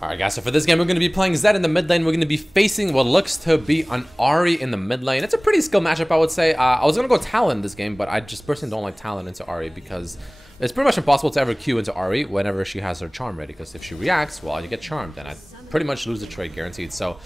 Alright guys, so for this game we're going to be playing Zed in the mid lane. We're going to be facing what looks to be an Ahri in the mid lane. It's a pretty skill matchup I would say. Uh, I was going to go Talon this game, but I just personally don't like Talon into Ahri because it's pretty much impossible to ever Q into Ahri whenever she has her charm ready. Because if she reacts, well, you get charmed, and I pretty much lose the trade guaranteed. So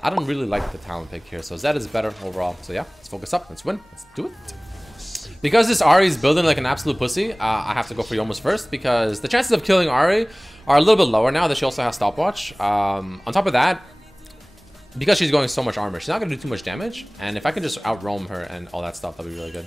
I don't really like the Talon pick here. So Zed is better overall. So yeah, let's focus up. Let's win. Let's do it. Because this Ahri is building like an absolute pussy, uh, I have to go for Youmuu's first because the chances of killing Ahri are a little bit lower now that she also has stopwatch. Um, on top of that, because she's going so much armor, she's not going to do too much damage. And if I can just out roam her and all that stuff, that'd be really good.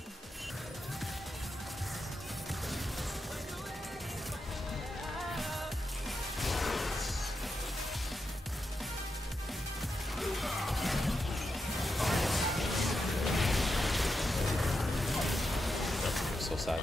so sad.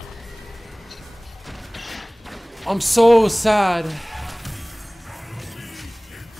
I'm so sad.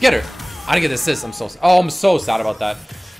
Get her. I didn't get the assist. I'm so Oh, I'm so sad about that.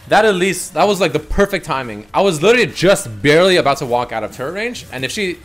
That at least, that was like the perfect timing. I was literally just barely about to walk out of turret range. And if she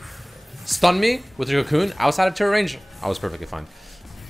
stunned me with her cocoon outside of turret range, I was perfectly fine.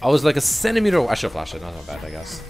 I was like a centimeter. I should have flashed it. Not that bad, I guess.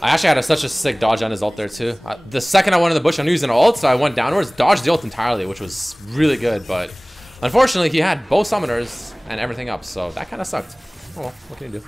I actually had a, such a sick dodge on his ult there too. Uh, the second I went in the bush, I knew was an ult, so I went downwards, dodged the ult entirely, which was really good, but unfortunately he had both summoners and everything up, so that kind of sucked. Oh well, what can you do?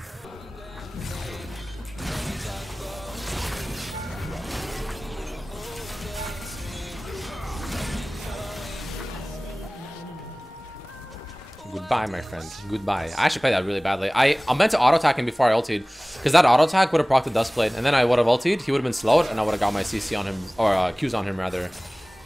Goodbye, my friend. Goodbye. I actually played that really badly. I, I meant to auto-attack him before I ulted. Because that auto-attack would have procced the Duskblade. And then I would have ulted. He would have been slowed. And I would have got my CC on him. Or uh, Qs on him, rather.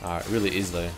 Uh, really easily.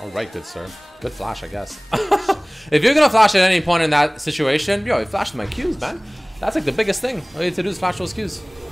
Alright, good sir. Good flash, I guess. if you're gonna flash at any point in that situation, yo, you flashed my Qs, man. That's like the biggest thing. All you need to do is flash those Qs.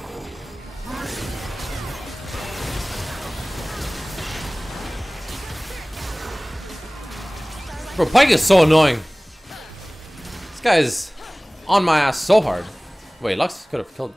Bro, Pyke is so annoying. This guy is on my ass so hard. Wait, Lux could have killed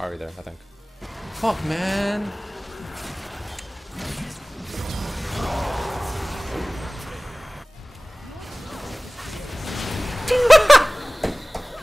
Ahri there, I think. Fuck, man.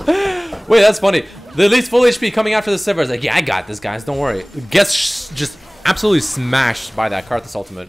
Wait, that's funny. The least full HP coming after the Sivir is like, yeah, I got this, guys. Don't worry. Gets just absolutely smashed by that Karthus ultimate.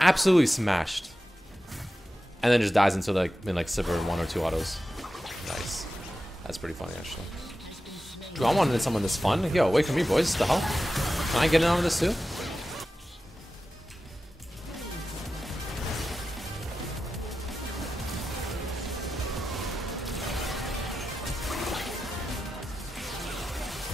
Absolutely smashed. And then just dies into like in like Sivir one or two autos. Nice. That's pretty funny actually. Dude, I wanted someone this fun. Yo, wait for me, boys. The hell? Can I get in on this too?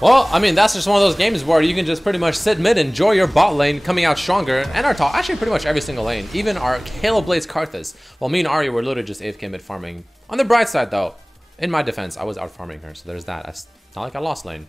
Well, I mean, that's just one of those games where you can just pretty much sit mid, and enjoy your bot lane coming out stronger, and our top, actually pretty much every single lane, even our Halo Blaze Karthus. While me and Ahri were literally just AFK mid farming. On the bright side though, in my defense, I was out farming her, so there's that. It's not like I lost lane,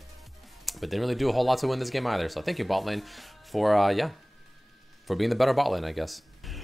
but didn't really do a whole lot to win this game either. So thank you bot lane for, uh, yeah, for being the better bot lane, I guess.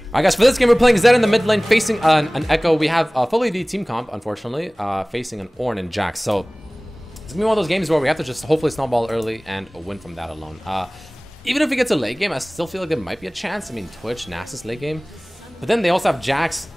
Alright guys, for this game we're playing Zed in the mid lane facing an, an Ekko. We have a fully D team comp, unfortunately, uh, facing an Ornn and Jax. So it's gonna be one of those games where we have to just hopefully snowball early and win from that alone. Uh, even if it gets a late game, I still feel like there might be a chance. I mean, Twitch, Nasus late game. But then they also have Jax,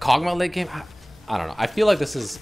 Kog'Maw late game. I, I don't know. I feel like this is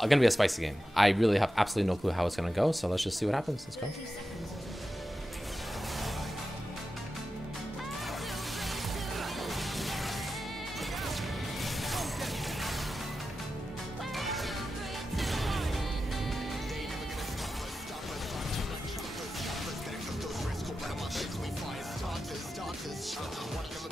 gonna be a spicy game. I really have absolutely no clue how it's gonna go. So let's just see what happens. Let's go.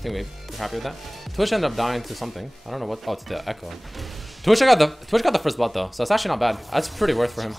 I think we're happy with that. Twitch ended up dying to something. I don't know what. Oh, it's the Ekko. Twitch got the Twitch got the first blood though, so it's actually not bad. That's pretty worth for him.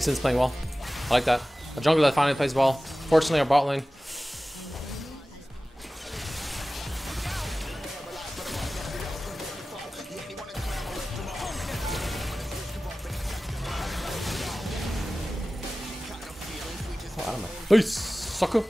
Sin's playing well. I like that. A jungler that finally plays well. Fortunately, our bot lane. Oh, I don't know. Peace, sucker.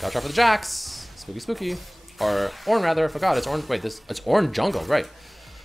Gotta try for the Jax. Spooky, spooky. Or Ornn, rather. I forgot. It's Ornn. Wait, this it's Ornn jungle, right?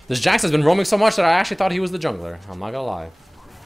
This Jax has been roaming so much that I actually thought he was the jungler. I'm not gonna lie.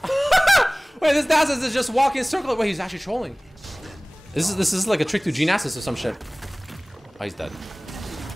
Wait, this Nasus is just walking in circle. Wait, he's actually trolling. This is this is like a trick to Gnasis or some shit. Oh, he's dead.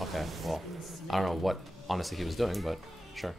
Okay, well, I don't know what honestly he was doing, but sure.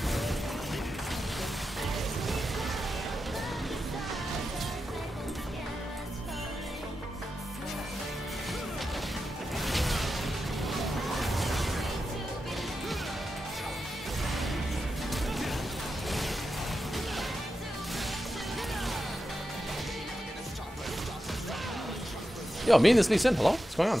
Yo, me and this Lee Sin. Hello? What's going on?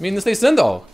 Me and this Lee Sin, though.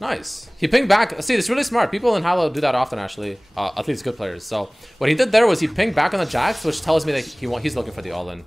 Nice. He pinged back. See, it's really smart. People in Halo do that often, actually. Uh, at least good players. So, what he did there was he pinged back on the Jax, which tells me that he he's looking for the all-in.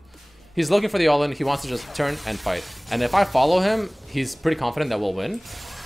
He's looking for the all-in. He wants to just turn and fight. And if I follow him, he's pretty confident that we'll win.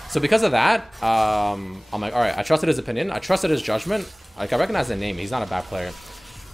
So because of that, um, I'm like, all right, I trusted his opinion. I trusted his judgment. Like, I recognize the name. He's not a bad player.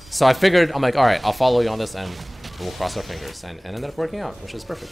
So I figured, I'm like, all right, I'll follow you on this, and we'll cross our fingers. And, and ended up working out, which is perfect.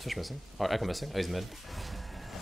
Twitch missing. Or Ekko missing. Oh, he's mid.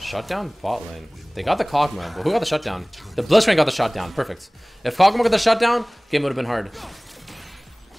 Shutdown bot lane. They got the Kog'Maw, but who got the shutdown? The Blitzcrank got the shutdown. Perfect. If Kog'Maw got the shutdown, game would have been hard.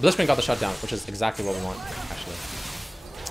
Blitzcrank got the shutdown, which is exactly what we want, actually.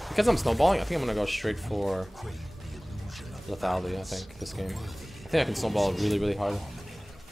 Because I'm snowballing, I think I'm gonna go straight for lethality, I think, this game. I think I can snowball really, really hard.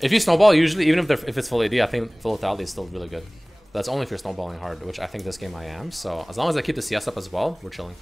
If you snowball, usually, even if, if it's full AD, I think full lethality is still really good. That's only if you're snowballing hard, which I think this game I am. So as long as I keep the CS up as well, we're chilling.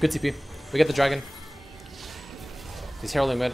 Good TP. We get the dragon. He's heralding mid.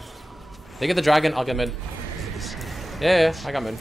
They get the dragon, I'll get mid. Yeah, yeah, I got mid.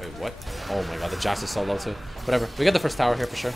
Wait, what? Oh my god, the Jax is so low too. Whatever. We get the first tower here for sure.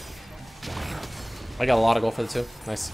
I got a lot of gold for the two. Nice.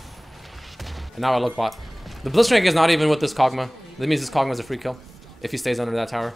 And now I look bot. The Blitzcrank is not even with this Kog'Maw. That means this Kog'Maw is a free kill. If he stays under that tower.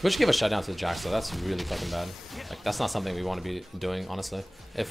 Twitch give a shutdown to the Jax though. That's really fucking bad. Like, that's not something we want to be doing, honestly. If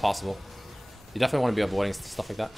possible. You definitely want to be avoiding stuff like that.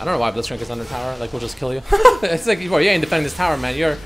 I don't know why Blitzcrank is under tower. Like, we'll just kill you. it's like, you ain't defending this tower, man. You're,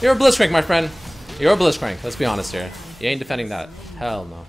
you're a Blitzcrank, my friend. You're a Blitzcrank. Let's be honest here. You ain't defending that. Hell no.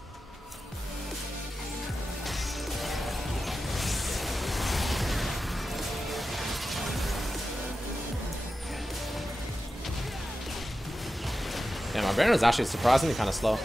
Baron is actually surprisingly kind of slow.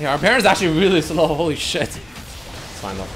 Yeah, our Baron's actually really slow. Holy shit. It's fine though.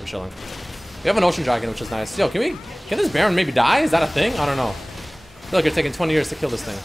We're chilling. We have an Ocean Dragon, which is nice. Yo, can we... Can this Baron maybe die? Is that a thing? I don't know. I feel like it's taking 20 years to kill this thing.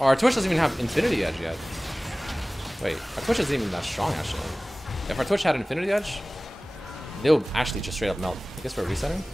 Our Twitch doesn't even have Infinity Edge yet. Wait, our Twitch isn't even that strong, actually. If our Twitch had Infinity Edge, they'll actually just straight up melt. I guess we're resetting.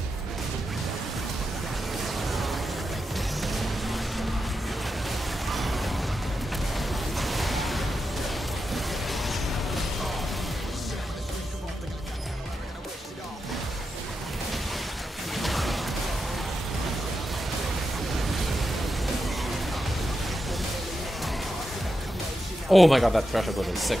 Oh my god, that threshold was sick.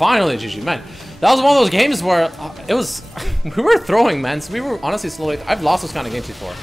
finally, GG, man. That was one of those games where uh, it was, we were throwing, man. So we were honestly slowly, I've lost those kind of games before.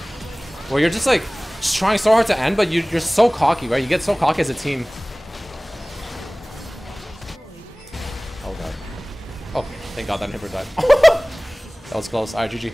Where you're just like, just trying so hard to end, but you, you're so cocky, right? You get so cocky as a team. Oh, God. Oh, thank God that never died. that was close. All right, GG.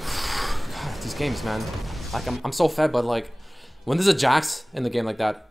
God, these games, man. Like, I'm, I'm so fed, but like, when there's a Jax in the game like that,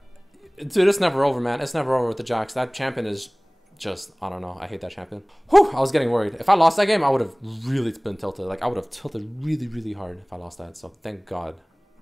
dude, it's never over, man. It's never over with the Jax. That champion is just, I don't know. I hate that champion. Whew, I was getting worried. If I lost that game, I would have really been tilted. Like, I would have tilted really, really hard if I lost that. So, thank God.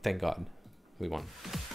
Thank God. We won.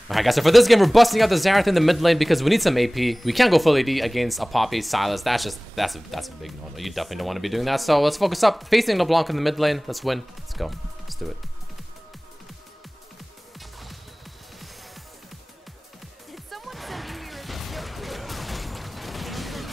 Alright guys, so for this game, we're busting out the Xerath in the mid lane because we need some AP. We can't go full AD against a Poppy, Sylas. That's just, that's a, that's a big no-no. You definitely don't want to be doing that. So let's focus up. Facing LeBlanc in the mid lane. Let's win. Let's go. Let's do it.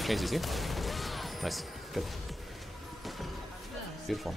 Change easy. Nice. Good. Beautiful.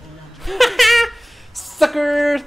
Sucker!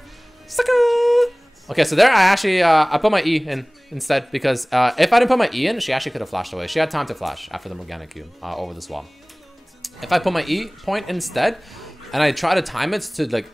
Sucker! Okay, so there I actually, uh, I put my E in instead because uh, if I didn't put my E in, she actually could have flashed away. She had time to flash after the Morgana Q uh, over this wall. If I put my E point instead, and I try to time it to like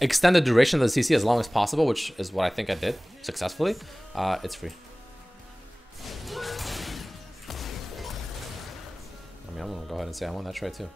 extend the duration of the CC as long as possible, which is what I think I did successfully, uh, it's free. Mean, I'm gonna go ahead and say I won that trade too.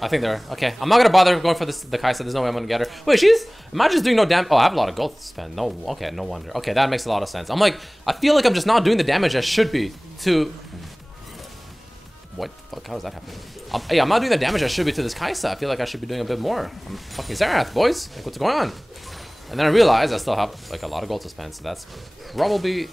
I think they're okay. I'm not gonna bother going for this. The Kai'Sa. There's no way I'm gonna get her. Wait, she's. Am I just doing no damage? Oh, I have a lot of gold to spend. No. Okay, no wonder. Okay, that makes a lot of sense. I'm like, I feel like I'm just not doing the damage I should be to. What the fuck? How does that happen? Um, hey, I'm not doing the damage I should be to this Kai'Sa. I feel like I should be doing a bit more. I'm fucking Xerath, boys. Like, what's going on? And then I realize I still have like a lot of gold to spend, so that's probably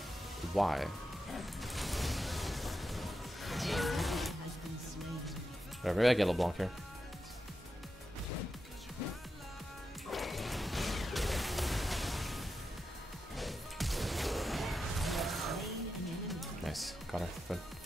why. Maybe I get LeBlanc here.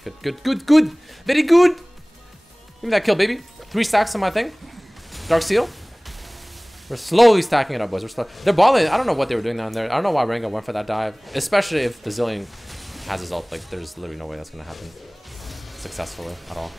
Good. Good, good, good. Very good. Give me that kill, baby. Three stacks on my thing. Dark Seal. We're slowly stacking it up, boys. We're slow. They're balling. I don't know what they were doing down there. I don't know why Rengar went for that dive. Especially if the Zilean has his ult. Like, there's literally no way that's going to happen successfully at all.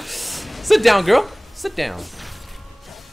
Sit down, girl. Sit down.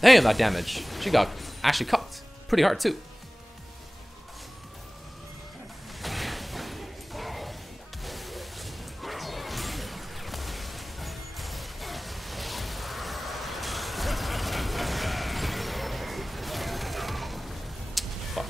Damn, that damage. She got actually cocked. Pretty hard, too. Fuck.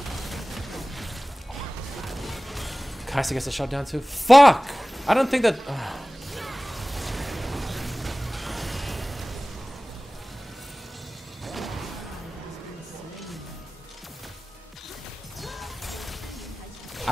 Kai'Sa gets a shot down too. Fuck! I don't think that. Uh,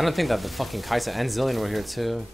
I don't think that the fucking Kai'Sa and Zilean were here too.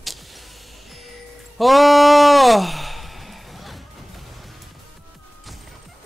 Oh!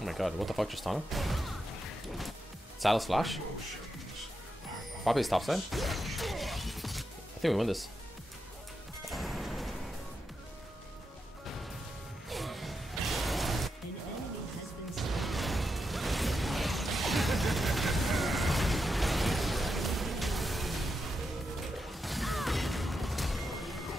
Oh my god, what the fuck just on him? Flash? Probably stop sign. I think we win this.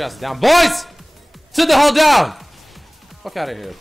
Ass down. Boys! Sit the hell down! Fuck out of here.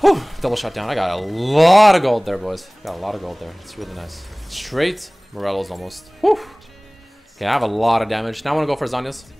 Whew, double shot down. I got a lot of gold there, boys. Got a lot of gold there. It's really nice. Straight Morello's almost. Whew. Okay, I have a lot of damage. Now I want to go for Zhonya's.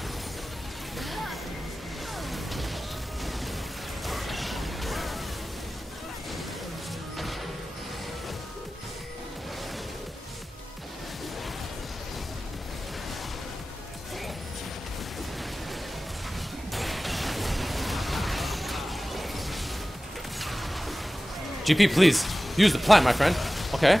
GP, please. Use the plant, my friend. Okay.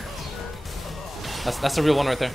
That's that's a real one right there.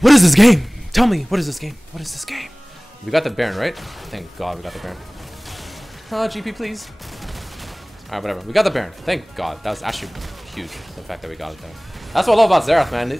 What is this game? Tell me, what is this game? What is this game? We got the Baron, right? Thank God we got the Baron. Uh, GP, please. Alright, whatever. We got the Baron. Thank God. That was actually huge, the fact that we got it there. That's what I love about Xerath, man.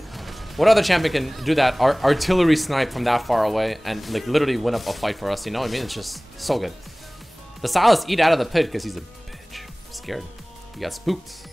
What other champion can do that Ar artillery snipe from that far away and like literally win up a fight for us, you know what I mean? It's just so good. The Sylas eat out of the pit because he's a bitch. I'm scared. He got spooked.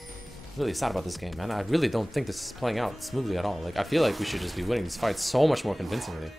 Really sad about this game, man. I really don't think this is playing out smoothly at all. Like, I feel like we should just be winning these fights so much more convincingly.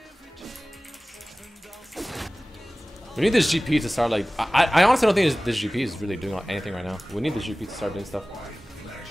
We need this GP to start, like... I, I honestly don't think this GP is really doing anything right now. We need this GP to start doing stuff.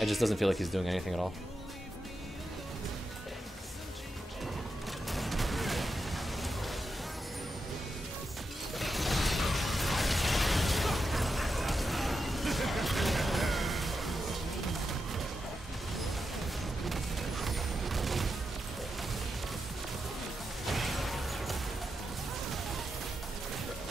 It just doesn't feel like he's doing anything at all.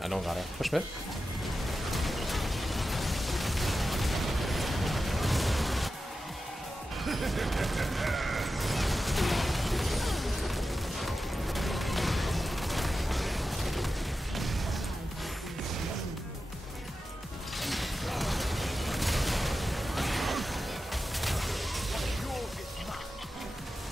Mind, I don't got it. Push mid.